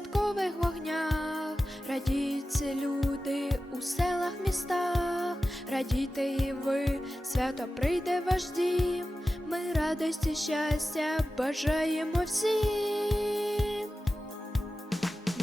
святкових вогнях, радійте, люди у селах, містах, радійте і ви, свято прийде ваш дім, ми радості, щастя бажаємо всім.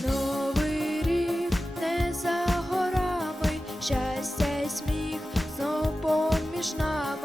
Новий рік не за горами, щастя і сміх знов поміж нами.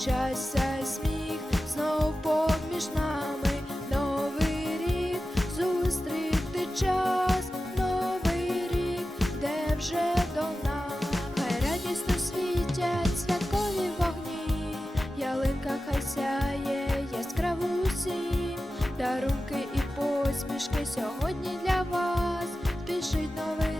Щастя сміх знов поміж нами. Новий рік зустріти час, новий рік, де вже до нас. Хай радісно світять святкові вогні, ялинка хай сяє яскраво усім, дарунки і посмішки сьогодні для вас. Спішить новий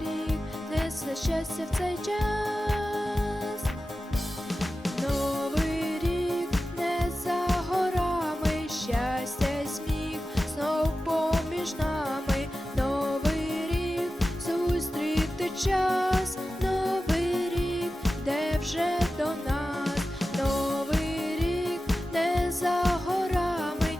рік, несе щастя в цей час.